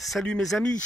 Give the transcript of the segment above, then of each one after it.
Salut mes amis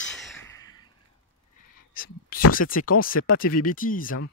Sur cette séquence, c'est pas TV Bêtises. hein.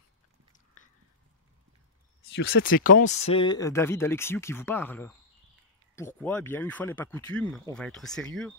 Sur cette séquence, c'est David Alexiou qui vous parle. Pourquoi? Eh bien, une fois n'est pas coutume, on va être sérieux.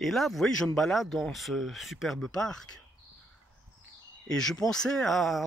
Et là, vous voyez, je me balade dans ce superbe parc. Et je pensais à,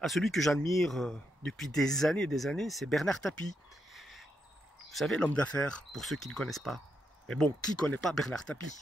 à celui que j'admire euh, depuis des années et des années, c'est Bernard Tapie. Vous savez, l'homme d'affaires, pour ceux qui ne connaissent pas. Mais bon, qui connaît pas Bernard Tapie?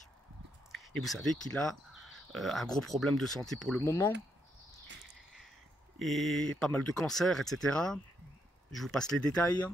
Et vous savez qu'il a euh, un gros problème de santé pour le moment. Et pas mal de cancers, etc. Je vous passe les détails.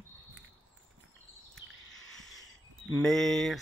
Mais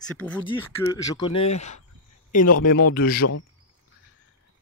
c'est pour vous dire que je connais énormément de gens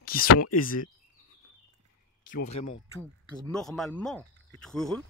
qui sont aisés, qui ont vraiment tout pour normalement être heureux,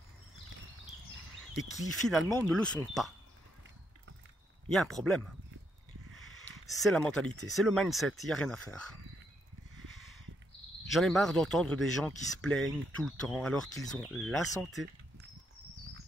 et qui finalement ne le sont pas. Il y a un problème. C'est la mentalité, c'est le mindset, il n'y a rien à faire. J'en ai marre d'entendre des gens qui se plaignent tout le temps alors qu'ils ont la santé,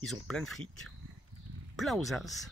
ils ont plein de fric, plein aux as,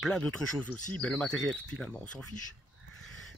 plein d'autres choses aussi, ben, le matériel finalement on s'en fiche,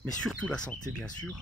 mais surtout la santé bien sûr,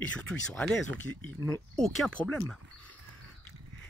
et surtout ils sont à l'aise, donc ils, ils n'ont aucun problème.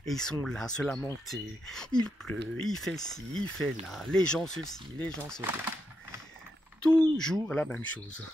Et ils sont là, se lamenter. Il pleut, il fait ci, il fait là, les gens ceci, les gens cela. Toujours la même chose.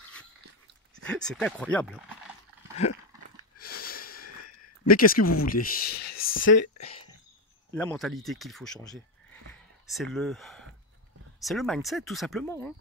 C'est incroyable. Mais qu'est-ce que vous voulez? C'est la mentalité qu'il faut changer. C'est le, c'est le mindset tout simplement. hein.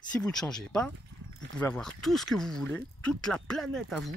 Si vous ne changez pas, vous pouvez avoir tout ce que vous voulez, toute la planète à vous,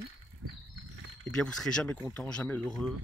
et bien vous serez jamais content, jamais heureux.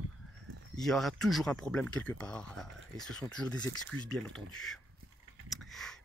Il y aura toujours un problème quelque part, euh, et ce sont toujours des excuses bien entendu.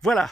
Voilà.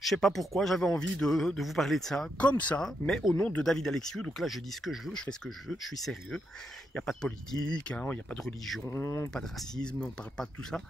Je sais pas pourquoi j'avais envie de, vous parler de ça, comme ça, mais au nom de David Alexiou. Donc là, je dis ce que je veux, je fais ce que je veux, je suis sérieux. Il n'y a pas de politique, hein, il n'y a pas de religion, pas de racisme, on ne parle pas de tout ça.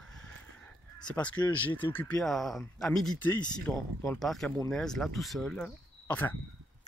C'est parce que j'ai été occupé à, à méditer ici dans, dans le parc, à mon aise, là, tout seul. Enfin,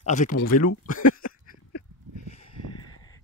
avec mon vélo.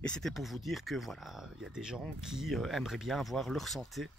Et c'était pour vous dire que voilà, il y a des gens qui euh, aimeraient bien avoir leur santé,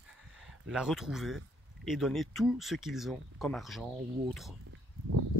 la retrouver et donner tout ce qu'ils ont comme argent ou autre.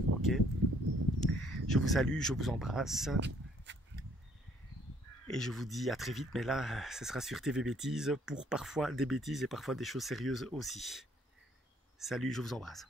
Ok? Je vous salue, je vous embrasse. Et je vous dis à très vite, mais là, ce sera sur TV Bêtises pour parfois des bêtises et parfois des choses sérieuses aussi. Salut, je vous embrasse.